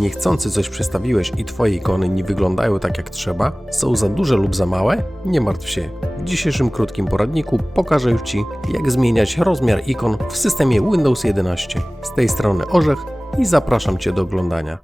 niechcący coś przestawiłeś i Twoje ikony nie wyglądają tak jak trzeba, są za duże lub za małe? Nie martw się. W dzisiejszym krótkim poradniku pokażę Ci, jak zmieniać rozmiar ikon w systemie Windows 11. Z tej strony Orzech i zapraszam Cię do oglądania.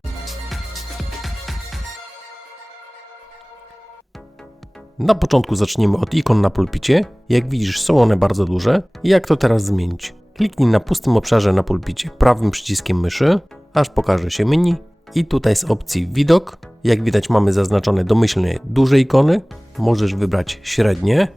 Na początku zaczniemy od ikon na pulpicie. Jak widzisz, są one bardzo duże. Jak to teraz zmienić? Kliknij na pustym obszarze na pulpicie prawym przyciskiem myszy, aż pokaże się menu. I tutaj z opcji widok, jak widać mamy zaznaczone domyślnie duże ikony. Możesz wybrać średnie,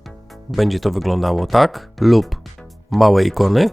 będzie to wyglądało tak, lub małe ikony,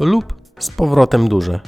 lub z powrotem duże.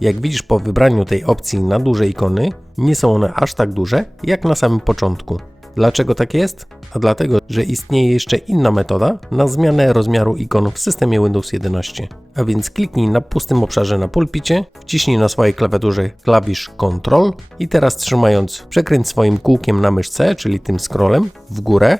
Jak widzisz po wybraniu tej opcji na duże ikony, nie są one aż tak duże jak na samym początku. Dlaczego tak jest? A dlatego, że istnieje jeszcze inna metoda na zmianę rozmiaru ikon w systemie Windows 11. A więc kliknij na pustym obszarze na pulpicie, wciśnij na swojej klawiaturze klawisz Ctrl i teraz trzymając przekręć swoim kółkiem na myszce, czyli tym scrollem w górę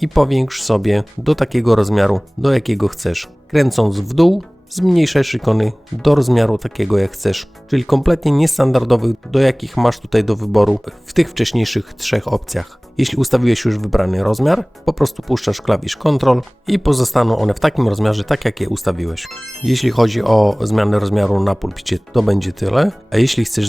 i powiększ sobie do takiego rozmiaru, do jakiego chcesz. Kręcąc w dół, zmniejszasz ikony do rozmiaru takiego jak chcesz, czyli kompletnie niestandardowych, do jakich masz tutaj do wyboru w tych wcześniejszych trzech opcjach. Jeśli ustawiłeś już wybrany rozmiar, po prostu puszczasz klawisz Ctrl i pozostaną one w takim rozmiarze, tak jak je ustawiłeś. Jeśli chodzi o zmianę rozmiaru na pulpicie, to będzie tyle. A jeśli chcesz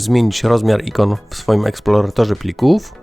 zmienić rozmiar ikon w swoim eksploratorze plików,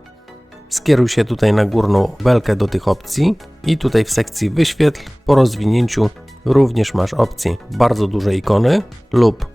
skieruj się tutaj na górną belkę do tych opcji i tutaj w sekcji wyświetl po rozwinięciu również masz opcję bardzo duże ikony lub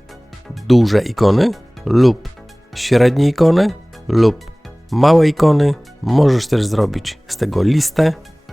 duże ikony lub średnie ikony lub małe ikony. Możesz też zrobić z tego listę.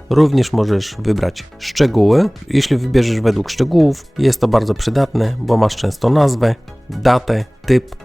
Również możesz wybrać szczegóły. Jeśli wybierzesz według szczegółów, jest to bardzo przydatne, bo masz często nazwę, datę, typ,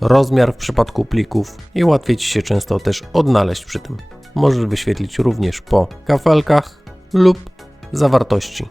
rozmiar w przypadku plików i łatwiej Ci się często też odnaleźć przy tym. Możesz wyświetlić również po kafelkach lub zawartości.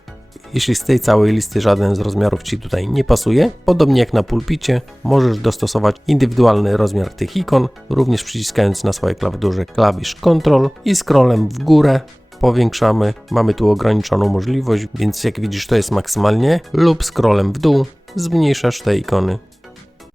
Jeśli z tej całej listy żaden z rozmiarów Ci tutaj nie pasuje, podobnie jak na pulpicie, możesz dostosować indywidualny rozmiar tych ikon, również przyciskając na swojej klawiaturze klawisz Ctrl i scrollem w górę powiększamy. Mamy tu ograniczoną możliwość, więc jak widzisz to jest maksymalnie, lub scrollem w dół zmniejszasz te ikony.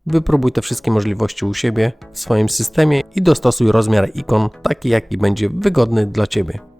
Wypróbuj te wszystkie możliwości u siebie w swoim systemie i dostosuj rozmiar ikon taki, jaki będzie wygodny dla Ciebie.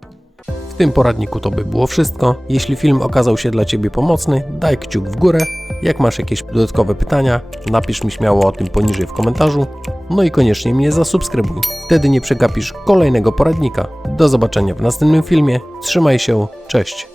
W tym poradniku to by było wszystko. Jeśli film okazał się dla Ciebie pomocny, daj kciuk w górę. Jak masz jakieś dodatkowe pytania, napisz mi śmiało o tym poniżej w komentarzu. No i koniecznie mnie zasubskrybuj. Wtedy nie przegapisz kolejnego poradnika. Do zobaczenia w następnym filmie. Trzymaj się, cześć.